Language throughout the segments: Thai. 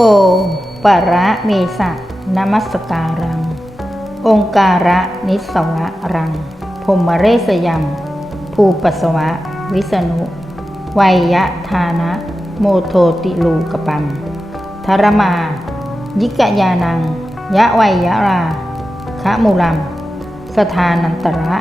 โอปะระเมสะนมัสการัง องค์การะนิสวะรังพมเรศยมภูปัสวะ วิษณุไวยะทานะ โมโทติลูกปัมธรมา ยิกยานัง ยะไวยะราคะมุลัม สถานันตระ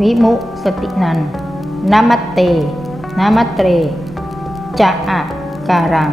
วิมุสตินันนามัตเตนามัตเต จะอะการัง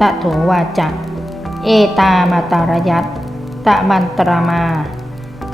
ตะโถวาจะเอตามาตารยัตตะมันตรามา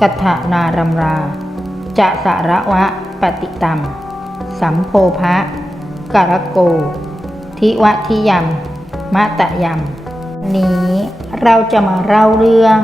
กัถนารัมรา จะสาระวะปฏิตัม สัมโพภะกรโก ทิวะทิยมมะตะยมนี้เราจะมาเล่าเรื่อง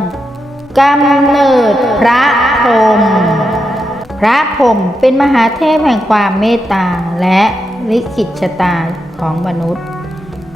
กำเนิดพระพรหมพระพรหมเป็นมหาเทพแห่งความเมตตาและลิขิตชะตาของมนุษย์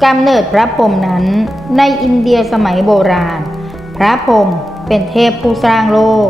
กำเนิดพระพรหมนั้น ในอินเดียสมัยโบราณ พระพรหมเป็นเทพผู้สร้างโลก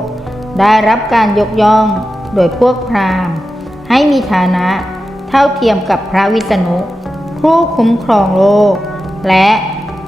ได้รับการยกย่องโดยพวกพราหมณ์ ให้มีฐานะเท่าเทียมกับพระวิษณุผู้คุ้มครองโลก และ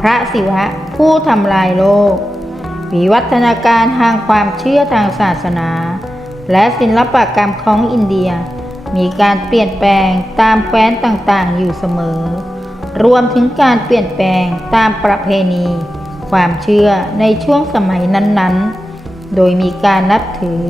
พระศิวะผู้ทำลายโลก วิวัฒนาการทางความเชื่อทางศาสนา และศิลปกรรมของอินเดีย มีการเปลี่ยนแปลงตามแคว้นต่างๆ อยู่เสมอ รวมถึงการเปลี่ยนแปลงตามประเพณี ความเชื่อในช่วงสมัยนั้นๆ โดยมีการนับถือ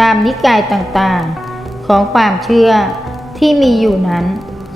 ตามนิกายต่างๆ ของความเชื่อที่มีอยู่นั้น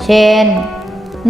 เช่น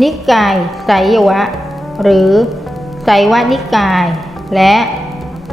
นิกายไสยวะ หรือไสยวนิกาย และ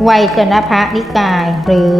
ไวยสนพนิกาย หรือ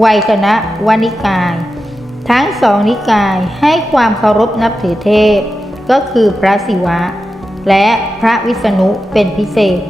ไวยสนวนิกาย ทั้งสองนิกายให้ความเคารพนับถือเทพก็คือพระศิวะ และพระวิษณุเป็นพิเศษ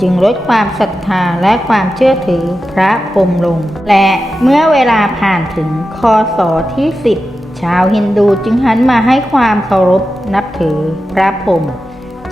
จึงลดความศรัทธาและความเชื่อถือพระพรหมลง และเมื่อเวลาผ่านถึงคศที่ 10 ชาวฮินดูจึงหันมาให้ความเคารพนับถือพระพรหม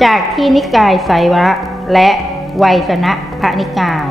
จากที่นิกายไสวะและไวยสนะพระนิกาย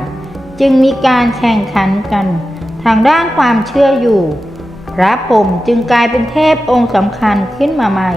จึงมีการแข่งขันกันทางด้านความเชื่ออยู่ พระพรหมจึงกลายเป็นเทพองค์สำคัญขึ้นมาใหม่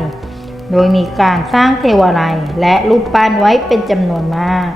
โดยมีการสร้างเทวาลัยและรูปปั้นไว้เป็นจำนวนมาก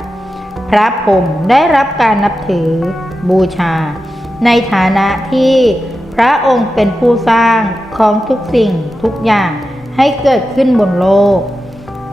พระพรหมได้รับการนับถือบูชา ในฐานะที่พระองค์เป็นผู้สร้างของทุกสิ่งทุกอย่างให้เกิดขึ้นบนโลก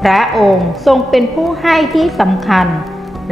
พระองค์ทรงเป็นผู้ให้ที่สำคัญ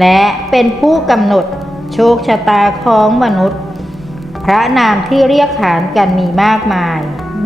และเป็นผู้กำหนดโชคชะตาของมนุษย์ พระนามที่เรียกขานกันมีมากมาย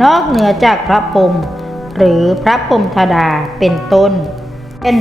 นอกเหนือจากพระพรหม หรือพระพรมธดาเป็นต้น เป็น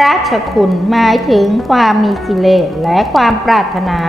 ราชคุณหมายถึงความมีกิเลสและความปรารถนา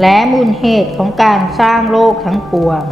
และมูลเหตุของการสร้างโลกทั้งปวง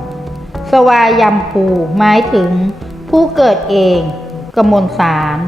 สวายัมภูหมายถึงผู้เกิดเองกมลสาร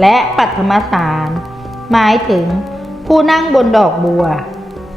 และปัทมสาร หมายถึงผู้นั่งบนดอกบัว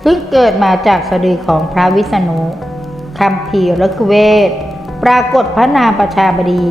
ซึ่งเกิดมาจากสะดือของพระวิษณุคำพีร์ฤกเวทปรากฏพระนามประชาบดี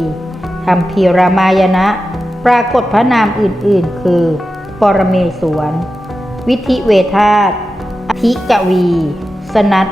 คำพีรามายณะ ปรากฏพระนามอื่นๆ คือ ปรเมศวร วิธิเวทาตอภิกวี สนัต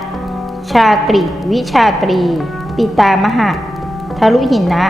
ชาตริ วิชาตรี ปิตามหะทลุหินะ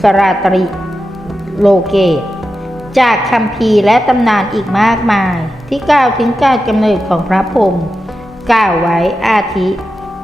สราตริ โลเกตจากคำพีและตำนานอีกมากมาย ที่กล่าวถึงการกำเนิดของพระพรหมกล่าวไว้อาทิ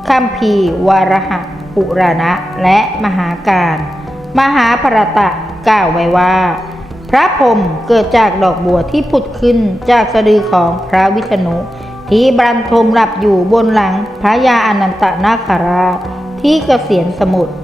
คำพีวารหะปุรณะและมหาการ มหาภรตะกล่าวไว้ว่า พระพรหมเกิดจากดอกบัวที่ผุดขึ้นจากสะดือของพระวิษณุที่บรรทมหลับอยู่บนหลังพระยาอนันตนาคราชที่เกษียณสมุทร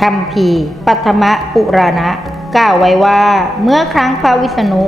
คำพีปัทมะปุราณะกล่าวไว้ว่า เมื่อครั้งพระวิษณุ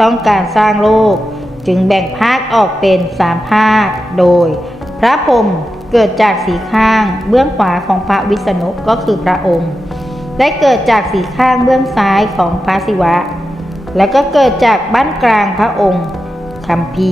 ต้องการสร้างโลก จึงแบ่งภาคออกเป็นสามภาค โดย พระพรหมเกิดจากสีข้างเบื้องขวาของพระวิษณุก็คือพระองค์ ได้เกิดจากสีข้างเบื้องซ้ายของพระศิวะ แล้วก็เกิดจากบ้านกลางพระองค์คำพี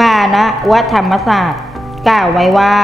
มานะวธรรมศาสตร์ กล่าวไว้ว่า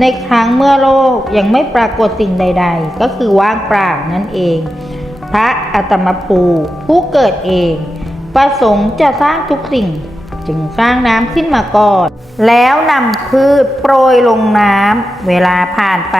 ในครั้งเมื่อโลกยังไม่ปรากฏสิ่งใด ๆ ก็คือว่างเปล่านั่นเอง พระอัตมภูผู้เกิดเอง ประสงค์จะสร้างทุกสิ่งจึงสร้างน้ำขึ้นมาก่อน แล้วนำพืชโปรยลงน้ำเวลาผ่านไป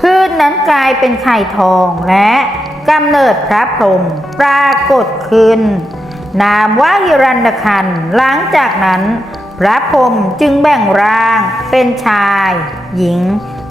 พื นั้นกลายเป็นไข่ทองและกำเนิดพระพรหมปรากฏขึ้น นามว่าฮิรันดคันหลังจากนั้นพระพรหมจึงแบ่งร่างเป็นชาย หญิง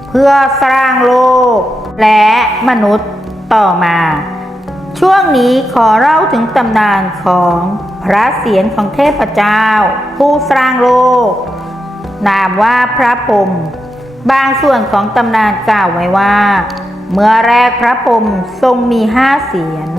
เพื่อสร้างโลก และมนุษย์ต่อมา ช่วงนี้ขอเล่าถึงตำนานของพระเศียรของเทพเจ้า ผู้สร้างโลก นามว่าพระพรหม บางส่วนของตำนานกล่าวไว้ว่า เมื่อแรกพระพรหมทรงมีห้าเสียน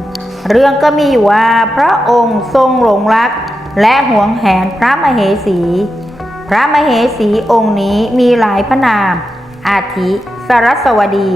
เรื่องก็มีอยู่ว่าพระองค์ทรงหลงรัก และหวงแหนพระมเหสี พระมเหสีองค์นี้มีหลายพระนาม อาทิสรสวดี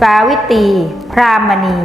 สาวิตี พรามณี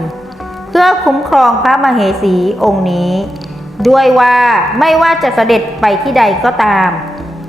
เพื่อคุ้มครองพระมเหสีองค์นี้ ด้วยว่าไม่ว่าจะเสด็จไปที่ใดก็ตาม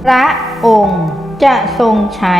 พระองค์ จะทรงใช้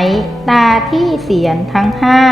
ตาที่เสียนทั้งห้า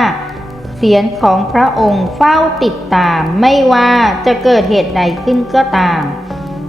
เสียนของพระองค์เฝ้าติดตามไม่ว่าจะเกิดเหตุใดขึ้นก็ตาม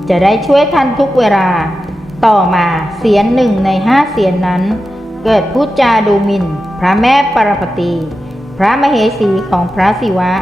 จะได้ช่วยทันทุกเวลา ต่อมาเสียนหนึ่งในห้าเสียนนั้น เกิดพูดจาดูหมิน่น พระแม่ปรปตีพระมเหสีของพระศิวะ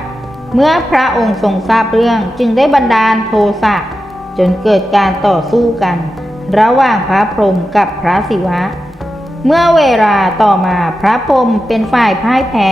เมื่อพระองค์ทรงทราบเรื่องจึงได้บันดาลโทสะจนเกิดการต่อสู้กัน ระหว่างพระพรหมกับพระศิวะ เมื่อเวลาต่อมาพระพรหมเป็นฝ่ายพ่ายแพ้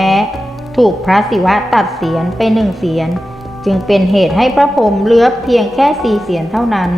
ถูกพระศิวะตัดเสียนไปหนึ่งเสียน จึงเป็นเหตุให้พระพรหมเหลือเพียงแค่สี่เสียนเท่านั้น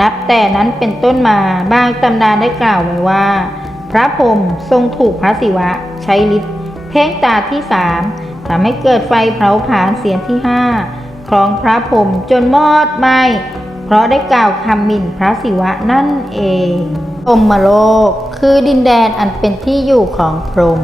นับแต่นั้นเป็นต้นมาบางตำนานได้กล่าวไว้ว่า พระพรหมทรงถูกพระศิวะใช้ฤทธิ์เพ่งตาที่สามทำให้เกิดไฟเผาผลาญเสียนที่ห้าครองพระพรหมจนมอดไหม เพราะได้กล่าวคำหมิ่นพระศิวะนั่นเองพรหมโลกคือดินแดนอันเป็นที่อยู่ของพรหม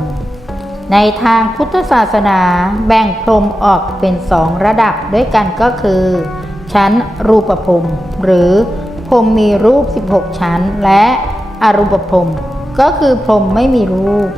ในทางพุทธศาสนาแบ่งพรหมออกเป็นสองระดับด้วยกันก็คือ ชั้นรูปพรหมหรือพรหมมีรูป 16 ชั้น และอรูปพรหมก็คือพรหมไม่มีรูป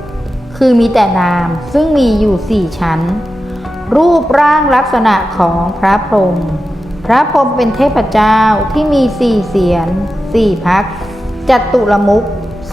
คือมีแต่นามซึ่งมีอยู่สี่ชั้น รูปร่างลักษณะของพระพรหม พระพรหมเป็นเทพเจ้าที่มีสี่เสียนสี่พัก จัตุรมุข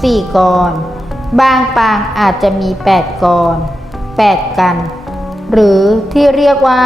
สี่กร บางปางอาจจะมีแปดกรแปดกัน หรือที่เรียกว่า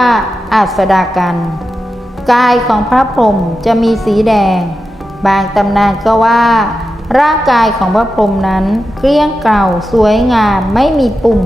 อัสดากัน กายของพระพรหมจะมีสีแดง บางตำนานก็ว่า ร่างกายของพระพรหมนั้นเกลี้ยงเกล่าสวยงามไม่มีปุ่ม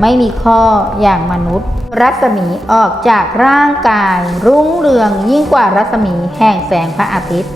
ไม่มีข้ออย่างมนุษย์ รัศมีออกจากร่างกาย รุ่งเรืองยิ่งกว่ารัศมีแห่งแสงพระอาทิตย์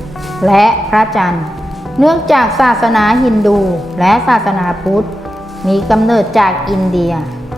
และพระจันทร์ เนื่องจากศาสนาฮินดูและศาสนาพุทธ มีกำเนิดจากอินเดีย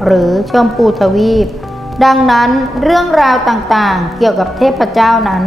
หรือชมพูทวีป ดังนั้นเรื่องราวต่างๆ เกี่ยวกับเทพเจ้านั้น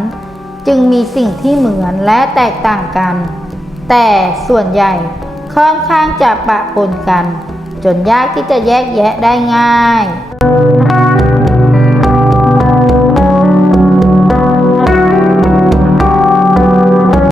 จึงมีสิ่งที่เหมือนและแตกต่างกัน แต่ส่วนใหญ่ค่อนข้างจะปะปนกัน จนยากที่จะแยกแยะได้ง่าย